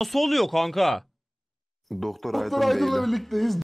Nasıl oluyor kanka? Doktor, Doktor Aydın Aydın'la Bey'le. birlikteyiz.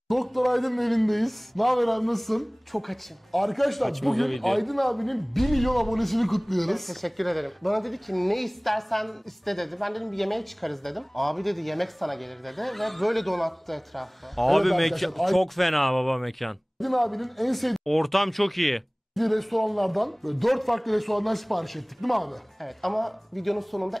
Doktor Aydın'ın evindeyiz. Ne haber abi nasılsın? Çok açım. Arkadaşlar Açma bugün. Aydın abinin 1 milyon abonesini kutluyoruz. Teşekkür ederim. Bana dedi ki ne istersen iste dedi. Ben dedim bir yemeğe çıkarız dedim. Abi dedi yemek sana gelir dedi ve böyle donattı etrafı. Abi Evet mekan arkadaşlar, ay- çok fena baba mekan. Aydın abinin en sevdiği Ortam çok iyi. Restoranlardan, böyle 4 farklı restorandan sipariş ettik değil mi abi? Evet ama videonun sonunda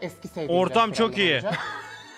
eski sevdiğim Ortam çok iyi. olacak.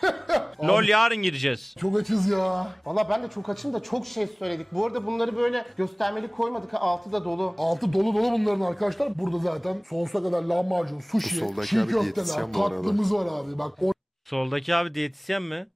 Lol yarın gireceğiz. Çok açız ya. Valla ben de çok açım da çok şey söyledik. Bu arada bunları böyle göstermeli koymadık ha altı da dolu. Altı dolu dolu bunların arkadaşlar. Burada zaten sonsuza kadar lahmacun, sushi, soldaki çiğ abi köfteler, diyetisyen bu arada. tatlımız var abi. Bak Soldaki abi diyetisyen mi?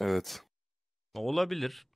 Evet. Olabilir.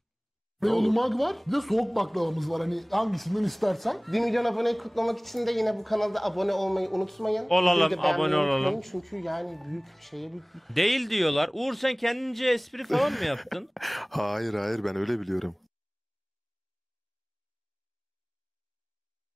Oreo mag var. Bir de soğuk baklavamız var. Hani hangisinden istersen. 1 milyon aboneyi kutlamak için de yine bu kanalda abone olmayı unutmayın. Olalım, Videoyu da beğenmeyi abone olalım. unutmayın Çünkü yani büyük bir şeye büyük bir Değil diyorlar. Uğur sen kendince espri falan mı yaptın? Hayır hayır ben öyle biliyorum.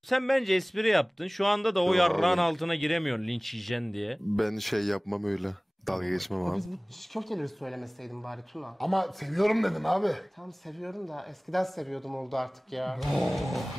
Sen bence espri yaptın. Şu anda da o Yo, yarrağın altına giremiyorsun linç yiyeceksin diye. Ben şey yapmam öyle. Dalga geçmem abi. Biz bu köfteleri söylemeseydin bari Tuna. Ama seviyorum dedim abi. Tam seviyorum da eskiden seviyordum oldu artık ya.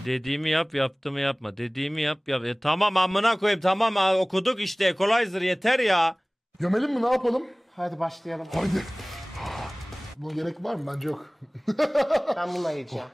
Dediğimi yap, yaptığımı yapma. Dediğimi yap, yap. E, tamam amına koyayım. Tamam ha, okuduk işte Equalizer yeter ya. Gömelim mi ne yapalım? Hadi başlayalım. Haydi. Buna gerek var mı? Bence yok. Ben bunu yiyeceğim.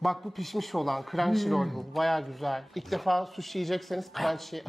Bak bu pişmiş olan crunchy roll bu. Baya güzel. İlk defa sushi yiyecekseniz crunchy.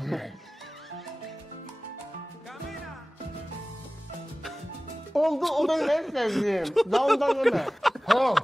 Oldu o benim en sevdiğim. Ondan yeme. Ha.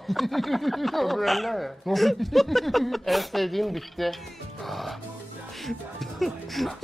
Öbürlerine mi? en sevdiğim bitti.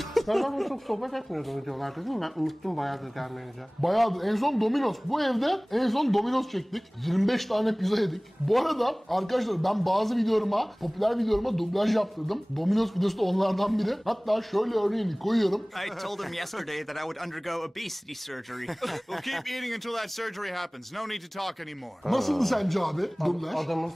Sen zaten çok sohbet etmiyordun videolarda değil mi? Ben unuttum bayağıdır gelmeyince. Bayağıdır. En son Domino's. Bu evde en son Domino's çektik. 25 tane pizza yedik. Bu arada arkadaşlar ben bazı videolarıma, popüler videolarıma dublaj yaptırdım. Domino's videosu da onlardan biri. Hatta şöyle örneğini koyuyorum. I told him yesterday that I would undergo obesity surgery. Well, keep eating until that surgery happens. No need to talk anymore. Nasıldı sence abi dublaj? Adamın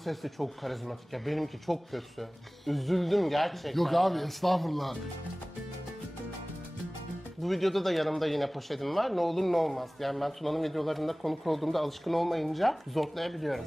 sesi çok karizmatik ya. Benimki çok kötü. Üzüldüm gerçekten. Yok abi estağfurullah. Bu videoda da yanımda yine poşetim var. Ne olur ne olmaz. Yani ben Tuna'nın videolarında konuk olduğumda alışkın olmayınca zorlayabiliyorum.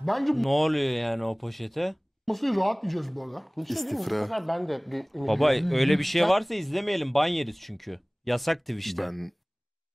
Bence Ne oluyor yani o poşete? bu masayı rahat yiyeceğiz bu arada. Bu şey değil mi? Bu İstifra. sefer ben de bir... Baba öyle bir şey varsa izlemeyelim. Ban yeriz çünkü. Yasak Twitch'te. Ben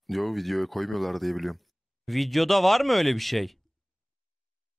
Yo videoya koymuyorlar diye biliyorum. Videoda var mı öyle bir şey?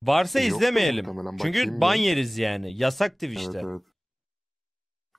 Varsa Yoktur izlemeyelim. muhtemelen, Çünkü ban bir. yeriz yani. Yasak Twitch'te. Evet evet.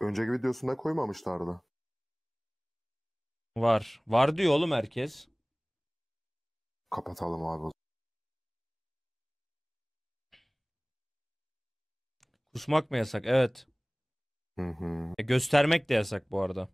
Önceki videosunda koymamışlardı. Var. Var diyor oğlum herkes. Kapatalım abi. Kusmak mı yasak? Evet. Hı hı. E, göstermek de yasak bu arada.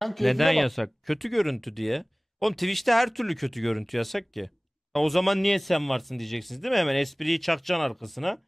Keyfine Neden bak- yasak? Kötü görüntü diye. Oğlum Twitch'te her türlü kötü görüntü yasak ki. Ha, o zaman niye sen varsın diyeceksiniz değil mi? Hemen espriyi çakacaksın arkasına.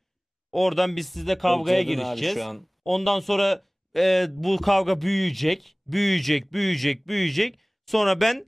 Oradan biz sizle kavgaya abi girişeceğiz. şu an. Ondan sonra e, bu kavga büyüyecek. Büyüyecek, büyüyecek, büyüyecek. Sonra ben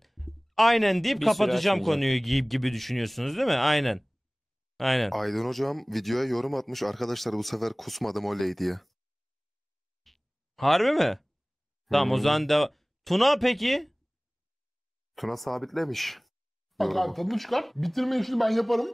aynen deyip Bir süre kapatacağım konuyu gibi, gibi düşünüyorsunuz değil mi? Aynen. Aynen. Aydın hocam videoya yorum atmış. Arkadaşlar bu sefer kusmadım oley diye. Harbi mi? Tamam o Hmm. zaman da Tuna peki? Tuna sabitlemiş. Bak abi tadını çıkar. Bitirme işini ben yaparım.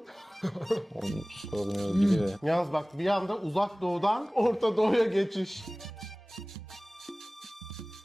Oğlum sormuyor gibi. Yalnız bak bir anda uzak doğudan Orta Doğu'ya geçiş.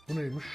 Bu neymiş?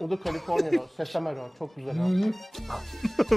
O da California roll, sesame roll. Çok güzel abi.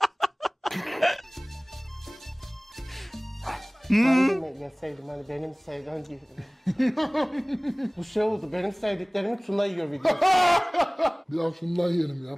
Ben de mi yeseydim hani benim sevdiğim gibi. Bu şey oldu. Benim sevdiklerimi Tuna yiyor videosu. Biraz şundan yiyelim ya.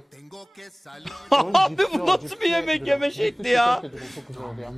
Abi bu nasıl bir yemek yeme şekli ya? Çok güzel oldu ya.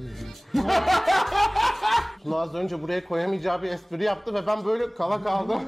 Tuna az önce buraya koyamayacağı bir espri yaptı ve ben böyle kala kaldım.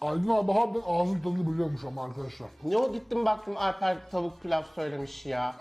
Aydın abi harbiden ağzın tadını biliyormuş ama arkadaşlar. ne o gittim baktım Alper tavuk pilav söylemiş ya.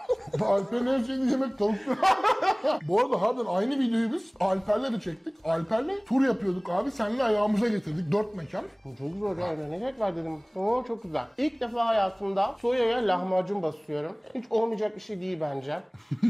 Alper'in en sevdiği yemek tavuk Bu arada harbiden aynı videoyu biz Alper'le de çektik. Alper'le tur yapıyorduk abi. Seninle ayağımıza getirdik. Dört mekan. Bu Çok zor ya ne gerek var dedim. Oo çok güzel. İlk defa hayatımda soyaya lahmacun basıyorum. Hiç olmayacak bir şey değil bence.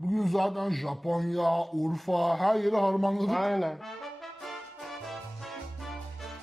Bugün zaten Japonya, Urfa her yeri harmanladık. Aynen.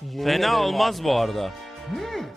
Yemin Fena olmaz abi. bu arada.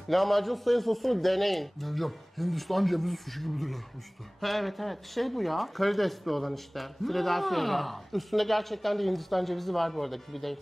Lahmacun soya sosunu deneyin. Deneyeceğim. Hindistan cevizi sushi gibi duruyor üstü. Ha, evet evet şey bu ya. Karidesli olan işte. Philadelphia'da. Üstünde gerçekten de Hindistan cevizi var bu arada gibi değil.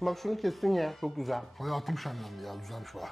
Bak şunu kesin ye. Çok güzel. Hayatım şenlendi ya güzelmiş var.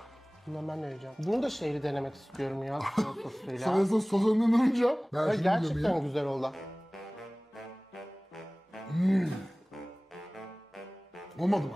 Bundan ben de yiyeceğim. Bunu da şeyli denemek istiyorum ya. Soya sosuyla. Soya sos sos önlenince ben Ha, şimdi gerçekten gömeyim. güzel oldu. Olmadı mı?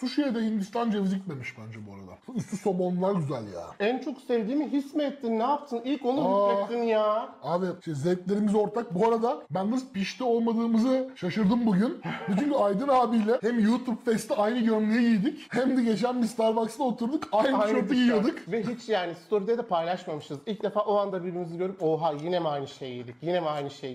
Sushi'ye de Hindistan cevizi gitmemiş bence bu arada. Üstü somonlar güzel ya. En çok sevdiğimi his mi ettin? Ne yaptın? İlk onu Aa. ya. Abi şey, zevklerimiz ortak. Bu arada ben nasıl pişti olmadığımızı şaşırdım bugün. Çünkü Aydın abiyle hem YouTube Fest'te aynı gömleği giydik. Hem de geçen bir Starbucks'ta oturduk. Aynı, Aynı tişörtü giyiyorduk. Ve hiç yani story'de de paylaşmamışız. İlk defa o anda birbirimizi görüp oha yine mi aynı şeyi giydik? Yine mi aynı şeyi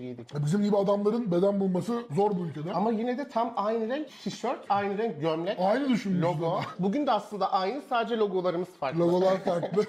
giydik? Ya Bizim gibi adamların beden bulması zor bu ülkede. Ama yine de tam aynı renk tişört, aynı renk gömlek, Aynı düşünmüşüz logo. Bugün de aslında aynı sadece logolarımız farklı. Logolar farklı.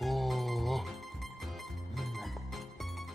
Oo.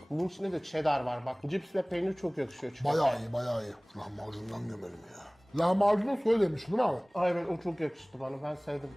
Bunun içinde de cheddar var bak. Cipsle peynir çok yakışıyor çünkü. Bayağı iyi, bayağı iyi. Lahmacundan gömelim ya. Lahmacunu söylemiş değil mi abi? Ay evet o çok yakıştı bana ben sevdim.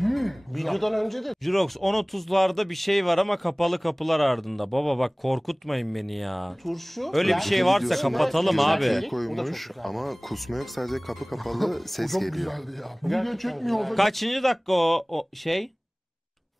Hmm, Videodan önce de Jirox 10.30'larda bir şey var ama kapalı kapılar ardında. Baba bak korkutmayın beni ya. turşu. Öyle bir yani şey varsa kapatalım abi. şey. Koymuş ama kusma yok sadece kapı kapalı ses çok geliyor. güzeldi ya. Video çekmiyor güzel. Kaçıncı dakika o, o şey?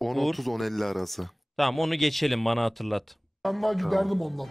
10.30-10.50 arası. Tamam onu geçelim bana hatırlat. ben daha giderdim ondan.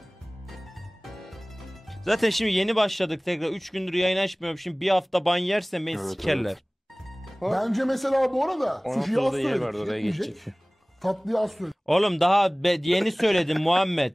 Zaten şimdi yeni başladık tekrar. 3 gündür yayın açmıyorum. Şimdi bir hafta ban yersem beni Evet, sikerler. Bence mesela bu arada sushi'yi az 16'da yer söyledik. vardı oraya yetmeyecek. geçecek. Tatlıyı az söyledik. Oğlum daha be- yeni söyledim Muhammed.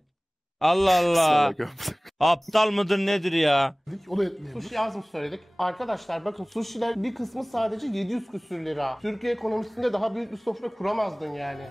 Allah Allah. Aptal mıdır nedir ya? O da yetmeyebilir. Sushi yazmış söyledik. Arkadaşlar bakın sushi'ler bir kısmı sadece 700 küsür lira. Türkiye ekonomisinde daha büyük bir sofra kuramazdın yani.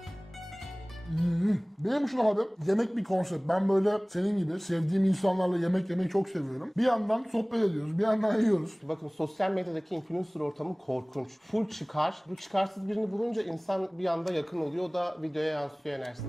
Benim şunu abi yemek bir konsept. Ben böyle senin gibi sevdiğim insanlarla yemek yemeyi çok seviyorum. Bir yandan sohbet ediyoruz, bir yandan yiyoruz. Bakın sosyal medyadaki influencer ortamı korkunç. Full çıkar. Bu çıkarsız birini bulunca insan bir anda yakın oluyor. O da videoya yansıyor enerjisi.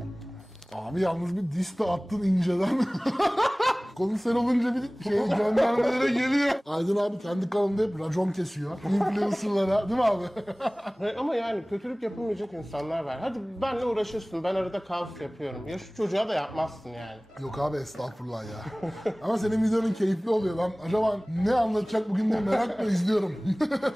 Abi yalnız bir diss de attın inceden. Konu sen olunca bir şey göndermelere geliyor. Aydın abi kendi kanalında hep racon kesiyor. Influencerlara değil mi abi? Ve- Ama yani kötülük yapılmayacak insanlar var. Hadi benle uğraşırsın. Ben arada kaos yapıyorum. Ya şu çocuğa da yapmazsın yani. Yok abi estağfurullah ya. Ama senin videonun keyifli oluyor. Ben acaba ne anlatacak bugün de merakla izliyorum.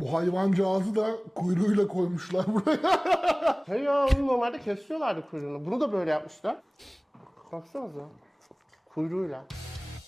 Bu hayvancağızı da kuyruğuyla koymuşlar buraya. Hey ya normalde kesiyorlardı kuyruğunu. Bunu da böyle yapmışlar. Baksanıza. Kuyruğuyla.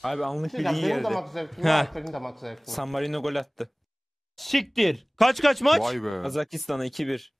Abi anlık bilgi benim geldi. damak zevkim, damak zevkim. San Marino gol attı. Siktir. Kaç kaç maç? Vay be. Kazakistan'a 2-1.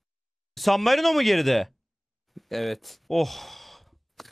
San Marino mu geride? Evet. Oh.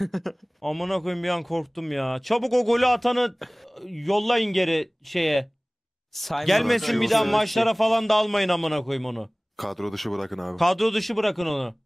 Amına koyayım bir an korktum ya. Çabuk o golü atanı yollayın geri şeye. Sayma Gelmesin bir daha maçlara falan da almayın amına koyayım onu. Kadro dışı bırakın abi. Kadro dışı bırakın onu.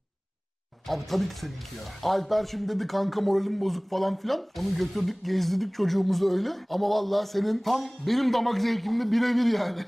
Abi tabii ki seninki ya. Alper şimdi dedi kanka moralim bozuk falan filan. Onu götürdük gezdirdik çocuğumuzu öyle. Ama vallahi senin tam benim damak zevkimle birebir yani.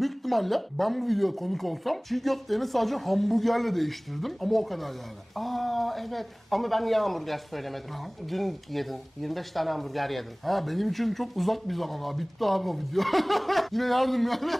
Büyük ihtimalle ben bu videoya konuk olsam çiğ köfteni sadece hamburgerle değiştirdim. Ama o kadar yani. Aa evet. Ama ben niye hamburger söylemedim? Aha. Dün yedin. 25 tane hamburger yedin. Ha benim için çok uzak bir zaman abi. Bitti abi o video. Yine yardım yani.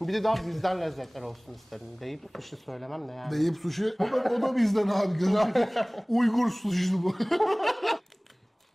Bir de daha bizden lezzetler olsun istedim. Deyip şey söylemem de yani. Deyip sushi. O da, o da bizden abi. Güzel. Uygur sushi bu.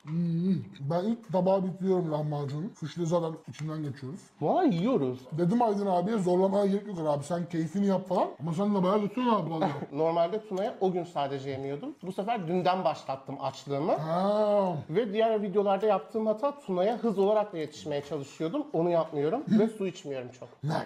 Hmm, Ben ilk tabağı bitiriyorum lahmacunu. Sushi de zaten içinden geçiyoruz. Valla yiyoruz. Dedim Aydın abiye zorlamaya gerek yok abi sen keyfini yap falan. Ama sen de bayağı tutuyorsun abi vallahi. Normalde Tuna'ya o gün sadece yemiyordum. Bu sefer dünden başlattım açlığımı. ha. Ve diğer videolarda yaptığım hata Tuna'ya hız olarak da yetişmeye çalışıyordum. Onu yapmıyorum ve su içmiyorum çok. Ne?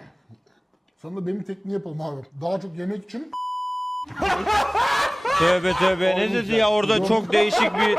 Sana da benim tekniği yapalım abi. Daha çok yemek için Tövbe tövbe ne dedi ya orada çok değişik bir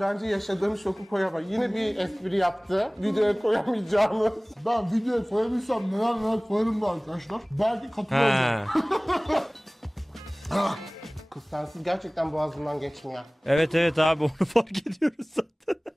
Bence yaşadığım şoku koyamam. Yine bir espri yaptı. Videoya koyamayacağımı. ben videoya koyabilsem neler neler koyarım da arkadaşlar. Belki katılırım. Kız sensiz gerçekten boğazımdan geçmiyor. Evet evet abi onu fark ediyoruz zaten.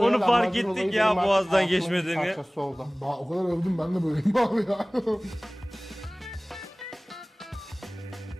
Onu fark ettik ya boğazdan geçmediğini. parçası oldu. Daha o kadar övdüm ben de böyleyim abi ya.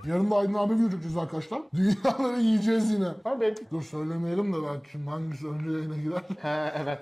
Yarın da Aydın abi çekeceğiz arkadaşlar. Dünyaları yiyeceğiz yine. Ama benim... Dur söylemeyelim de belki şimdi hangisi önce yayına girer. He evet.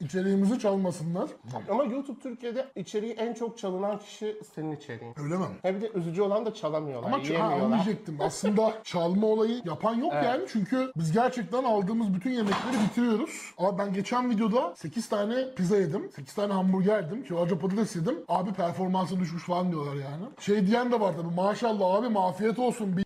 İçeriğimizi çalmasınlar. Ama YouTube Türkiye'de içeriği en çok çalınan kişi senin içeriğin. Öyle mi? Hem bir de üzücü olan da çalamıyorlar, Ama ha, onu diyecektim. Aslında çalma olayı yapan yok yani. Çünkü biz gerçekten aldığımız bütün yemekleri bitiriyoruz. Ama ben geçen videoda 8 tane pizza yedim. 8 tane hamburger yedim. Kiloca patates yedim. Abi performansı düşmüş falan diyorlar yani. Şey diyen de var tabii. Maşallah abi afiyet olsun. Bir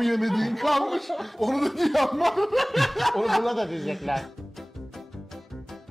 yemediğin kalmış. Onu da var. Onu buna da diyecekler.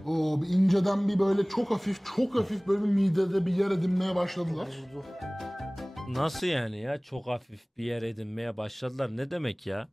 Oo, bir inceden bir böyle çok hafif çok hafif böyle bir midede bir yer edinmeye başladılar. Nasıl yani ya? Çok hafif bir yer edinmeye başladılar. Ne demek ya?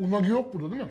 Unagi yok burada değil mi?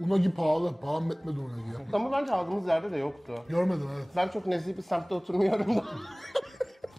Unagi pahalı. Pahalı etmedi Unagi'ye. Ama bence aldığımız yerde de yoktu. Görmedim evet. Ben çok nezih bir semtte oturmuyorum da.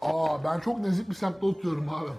Aa ben çok nezih bir semtte oturuyorum abi.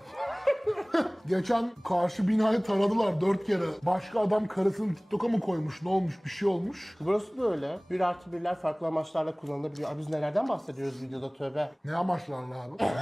Geçen karşı binayı taradılar dört kere. Başka adam karısını TikTok'a mı koymuş? Ne olmuş? Bir şey olmuş. Burası da öyle. Bir artı birler farklı amaçlarla kullanılabiliyor. Abi biz nelerden bahsediyoruz videoda tövbe. Ne amaçlarla abi?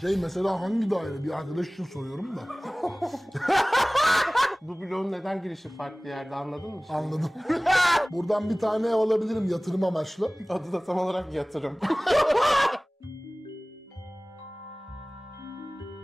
şey mesela hangi daire? Bir arkadaş için soruyorum da. Bu bloğun neden girişi farklı yerde anladın mı? şimdi? Anladım. Buradan bir tane ev alabilirim yatırım amaçlı. Adı da tam olarak yatırım.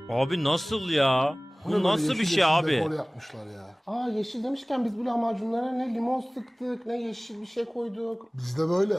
Abi nasıl ya? Bu ne Bu böyle nasıl bir yeşil şey yeşil abi? Dekor yapmışlar ya. Aa yeşil demişken biz bu lahmacunlara ne limon sıktık ne yeşil bir şey koyduk. Bizde böyle.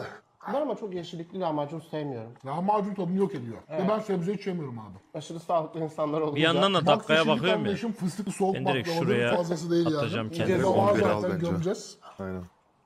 Ben ama çok yeşillikli lahmacun sevmiyorum. Lahmacun tadını yok ediyor. Ve ben sebze hiç yemiyorum abi. Aşırı sağlıklı insanlar olunca. Bir yandan da Bak dakikaya yeşillik bakıyorum ya. anlayışım fıstıklı soğuk Ben direkt şuraya fazlası değil atacağım yani. kendimi. Gece var 11 al zaten bence. gömeceğiz. Aynen.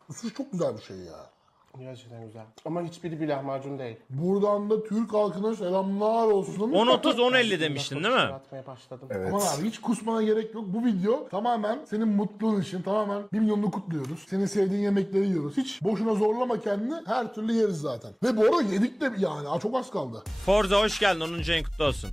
Isır çok güzel bir şey ya. Gerçekten güzel. Ama hiçbiri bir lahmacun değil. Buradan da Türk halkına selamlar olsun. 10.30-10.50 demiştin değil mi? Atmaya başladım. Evet. Aman abi hiç kusmana gerek yok. Bu video tamamen senin mutluluğun için tamamen bir milyonunu kutluyoruz. Senin sevdiğin yemekleri yiyoruz. Hiç boşuna zorlama kendini. Her türlü yeriz zaten. Ve bu arada yedik de yani. Aa, çok az kaldı. Forza hoş geldin. 10. ayın kutlu olsun.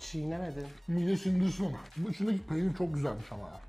Çiğnemedin. Mide sindirsin. Bu içindeki peynir çok güzelmiş ama ya.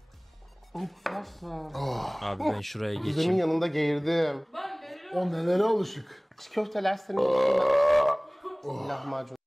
Onu kusarsın. Abi ben şuraya Gizemin geçeyim. yanında geğirdim. O nelere alışık. Çiğ köfteler senin için. Lahmacun.